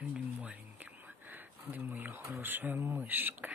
Маленький мой. Ты моя хорошая мышка.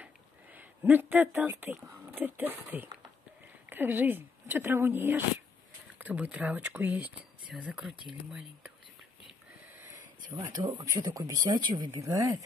Ну ты толстый, ты толстый. Как жизнь? Ну что, траву не ешь? Кто будет травочку есть? Все, закрутили маленького. Закрутили. Все, а то вообще такой бесячий выбегает.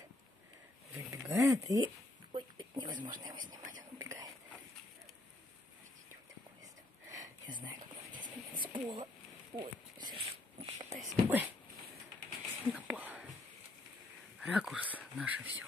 Выбегает и... Ой, невозможно его снимать, он убегает. Я знаю, как он с пола. Ой, сейчас пытаюсь. Ой, на пол. Ракурс наше все.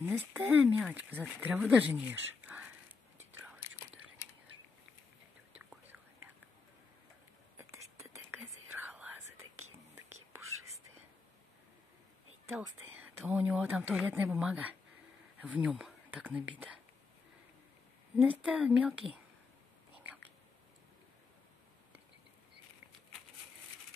Настая мелочка, за ты траву даже не ешь. Ты. Это такой соломяк. Это что такое за верхолазы такие, такие пушистые. И толстые. А то у него там туалетная бумага в нем так набита. Настая мелкий.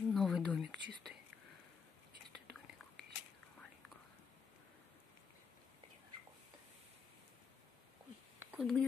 Новый домик чистый. Чистый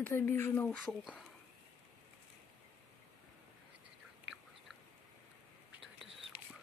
где-то обиженно ушел. Что это за звук?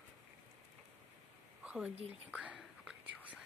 Холодильник включился.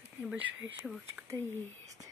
Тут небольшая щелочка-то есть.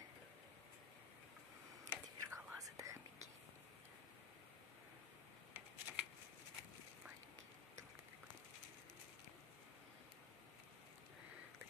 Эти верхолазы, это хомяки.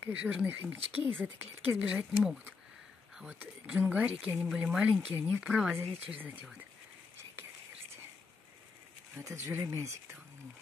Такие жирные хомячки из этой клетки сбежать не могут. А вот джунгарики, они были маленькие, они пролазили через эти вот всякие отверстия. Но этот жиромязик-то он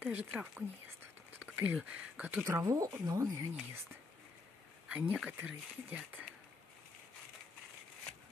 даже травку не ест. Вот тут купили коту траву, но он ее не ест. А некоторые едят.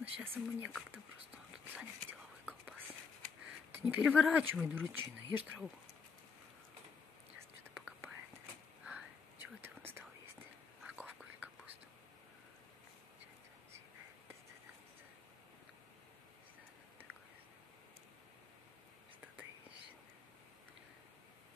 Но сейчас ему некогда просто. Он тут занят деловой колбас. Ты не переворачивай, дурачина, ешь траву.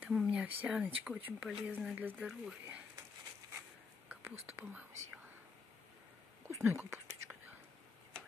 Там у меня овсяночка очень полезная для здоровья. Капусту, по-моему, съела. Вкусная капусточка, да.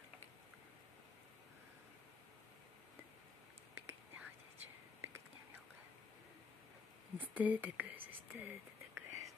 Пикотня ходячая, пикотня мелкая. Стая такая, стая такая.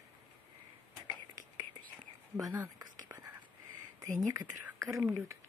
На клетке какая-то фигня. Бананы, куски бананов. Да я некоторых кормлю тут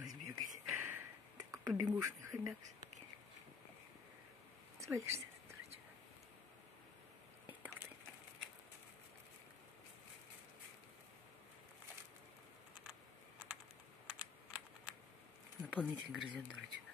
понравилось бегать. Такой побегушный хомяк все-таки. Свалишься. Наполнитель грызет дурачина.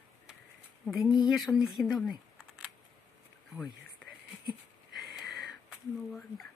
Да не ешь, он несъедобный. Ой, ест. Ну ладно.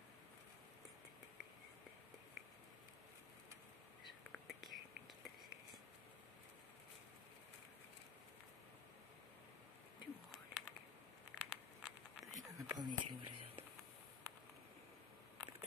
Наполнитель грызет.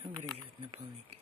Там грызет наполнитель.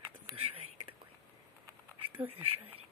Что за шарик такой? Что за шарик?